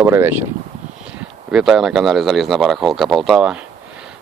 добрий вечір. Вітаю на каналі Залізна Барахолка Полтава.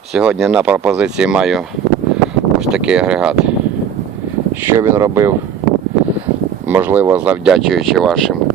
Сьогодні на пропозиції маю ось такий агрегат. Що він робив? Можливо, завдячуючи вашим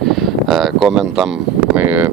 е, коментам, ми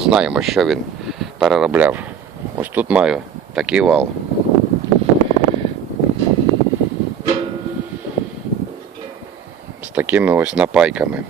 знаємо, що він переробляв. Ось тут маю такий вал. З такими ось напайками.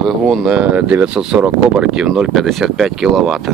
Е, Двигун е, 940 обертів 0,55 кВт.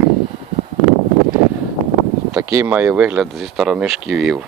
Такий має вигляд зі сторони шківів.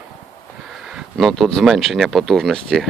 Ну тут зменшення потужності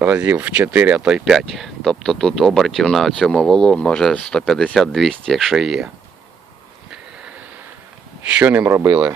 разів в 4, а то й 5. Тобто тут обертів на цьому валу може 150-200, якщо є. Що ним робили?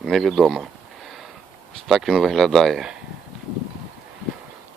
Невідомо. Ось так він виглядає.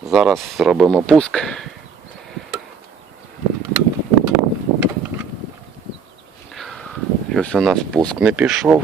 Зараз робимо пуск. І Ось у нас пуск не пішов.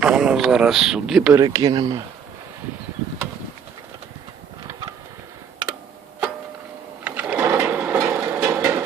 А ну зараз сюди перекинемо.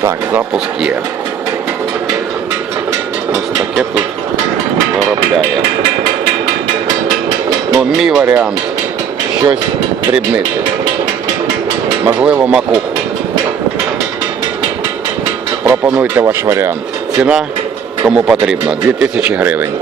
Так, запуск є. Ось таке тут виробляє. Ну, мій варіант щось дрібнити. Можливо, макуху. Пропонуйте ваш варіант. Ціна кому потрібно 2000 гривень.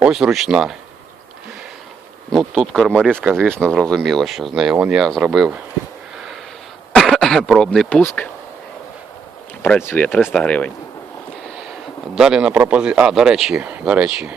Ось ручна. Ну тут корморізка, звісно, зрозуміло, що з нею. Вон я зробив пробний пуск. Працює 300 гривень. Далі на пропозицію. А, до речі, до речі,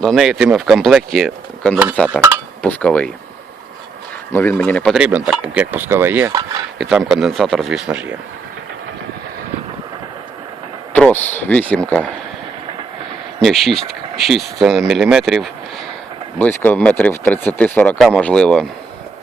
до неї йтиме в комплекті конденсатор пусковий. Ну він мені не потрібен, так як пусковий є, і там конденсатор, звісно ж, є. Трос вісімка. Ні, 6, 6 мм, близько метрів 30-40, можливо.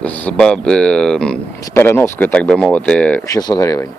З, е, з переноскою, так би мовити, 600 гривень.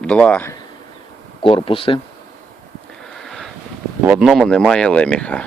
Два корпуси. В одному немає леміха.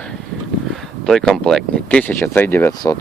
Той комплектний. 1000, цей 900.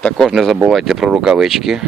Також не забувайте про рукавички.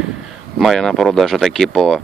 Маю на продажу такі по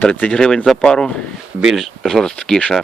30 гривень за пару, більш жорсткіша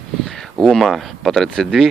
гума по 32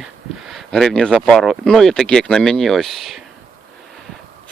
гривні за пару. Ну і такі, як на мені, ось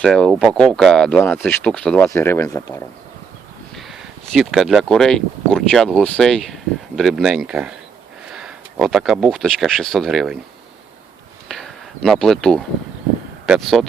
це упаковка 12 штук, 120 гривень за пару. Сітка для курей, курчат, гусей, дрібненька. Отака бухточка 600 гривень. На плиту 500.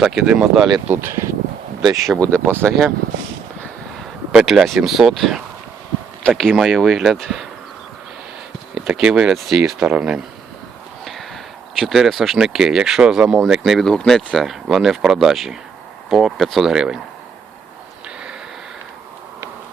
Так, ідемо далі. Тут дещо буде по СГ. Петля 700. Такий має вигляд. І такий вигляд з цієї сторони. Чотири сошники. Якщо замовник не відгукнеться, вони в продажі по 500 гривень.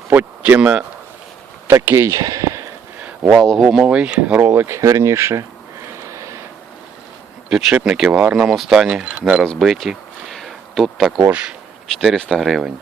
Потім е, такий вал гумовий, ролик верніше. Підшипники в гарному стані, не розбиті. Тут також 400 гривень.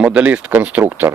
Моделіст-конструктор.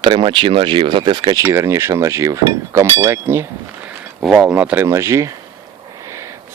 Тримачі ножів, затискачі, верніше ножів. Комплектні. Вал на три ножі.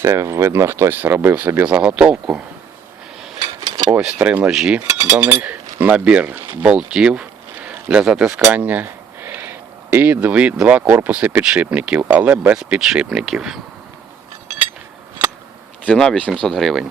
Це видно, хтось робив собі заготовку. Ось три ножі до них. Набір болтів для затискання. І дві, два корпуси підшипників, але без підшипників. Ціна 800 гривень.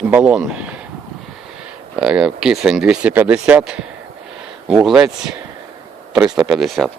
Балон Кисень 250, вуглець 350.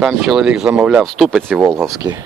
Там чоловік замовляв ступиці волговські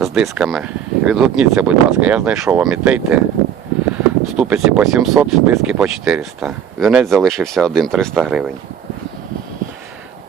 з дисками. Відгукніться, будь ласка, я знайшов вам і те, і те. Ступиці по 700, диски по 400. Вінець залишився один, 300 гривень.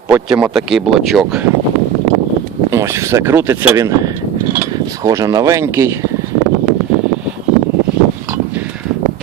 Потім отакий блочок. Ось все крутиться він. Схоже новенький.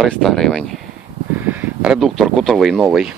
300 гривень. Редуктор кутовий новий.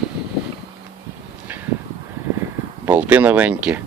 Болти новенькі.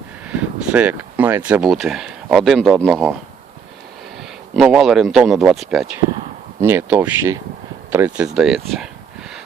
Все як мається бути. Один до одного. Ну, вал орієнтовно 25. Ні, товщий 30, здається.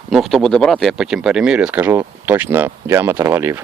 Ну, хто буде брати, я потім перемірю і скажу точно діаметр валів.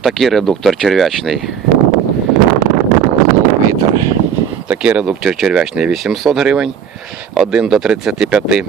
Такий редуктор черв'ячний. Такий редуктор черв'ячний 800 гривень, 1 до 35.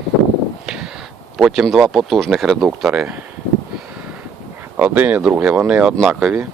Потім два потужних редуктори. Один і другий, вони однакові.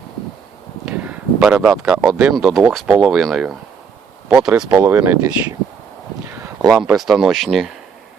Передатка 1 до 2,5 по 3,5 тисячі. Лампи станочні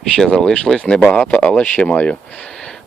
ще залишились, небагато, але ще маю.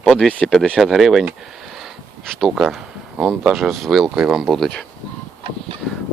По 250 гривень штука. Вон навіть з вилкою вам будуть.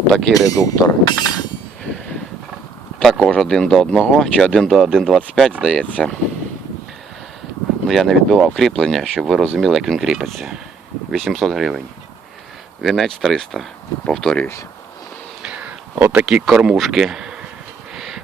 Такий редуктор. Також один до одного, чи один до 1,25, здається. Ну, я не відбивав кріплення, щоб ви розуміли, як він кріпиться. 800 гривень. Вінець 300, повторююсь. От такі кормушки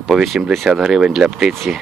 по 80 гривень для птиці.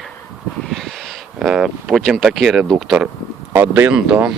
Е, Потім такий редуктор. Один до.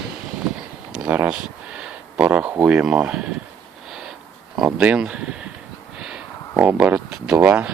Зараз порахуємо. Один. Оберт, два.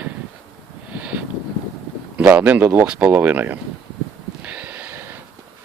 Да, один до двох з половиною.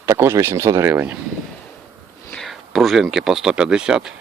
Також 800 гривень. Пружинки по 150.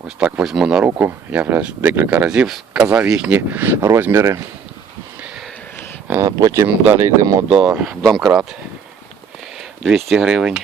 Ось так візьму на руку. Я вже декілька разів казав їхні розміри. Е, Потім далі йдемо до домкрат. 200 гривень.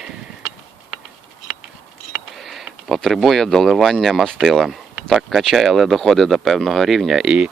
Потребує доливання мастила. Так качає, але доходить до певного рівня і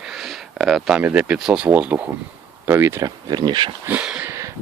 е, там іде підсос воздуху, повітря, вірніше.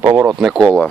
Поворотне коло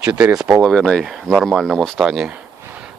4,5 в нормальному стані.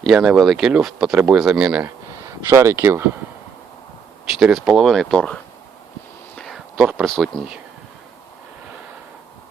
Є невеликий люфт, потребує заміни шариків. 4,5 торг. Торг присутній.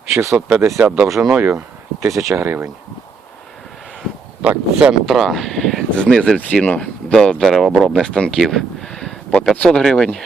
650 довжиною 1000 гривень. Так, центра знизив ціну до деревообробних станків по 500 гривень.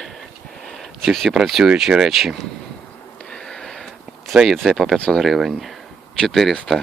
Ці всі працюючі речі. Це і це по 500 гривень. 400.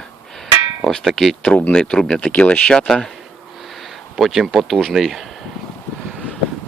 Ось такий трубний, трубні такі лещата. Потім потужний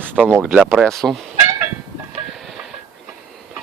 станок для пресу.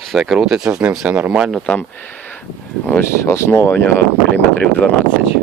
Все крутиться з ним, все нормально. Там ось основа в нього міліметрів 12.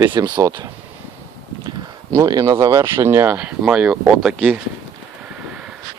800. Ну і на завершення маю отакі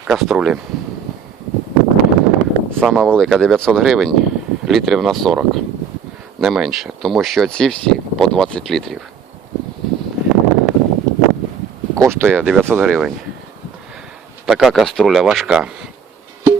каструлі. Сама велика 900 гривень, літрів на 40, не менше. Тому що ці всі по 20 літрів. Коштує 900 гривень. Така каструля важка.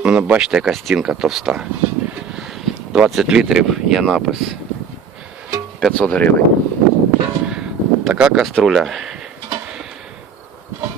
Ну, бачите, яка стінка товста. 20 літрів є напис. 500 гривень. Така каструля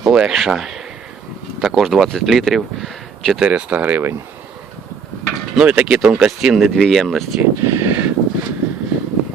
легша. Також 20 літрів 400 гривень. Ну і такі тонкостінні дві.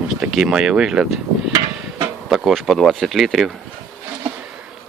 Ось такий має вигляд. Також по 20 літрів.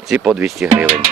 Ці по 200 гривень.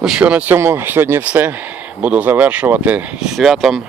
Ну що, на цьому сьогодні все. Буду завершувати святом.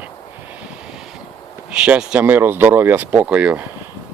Щастя, миру, здоров'я, спокою,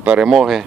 перемоги.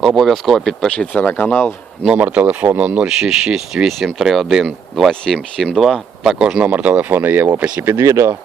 Обов'язково підпишіться на канал. Номер телефону 066 831 2772. Також номер телефону є в описі під відео.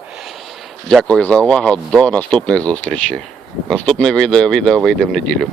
Дякую за увагу. До наступної зустрічі. Наступне відео, відео вийде в неділю.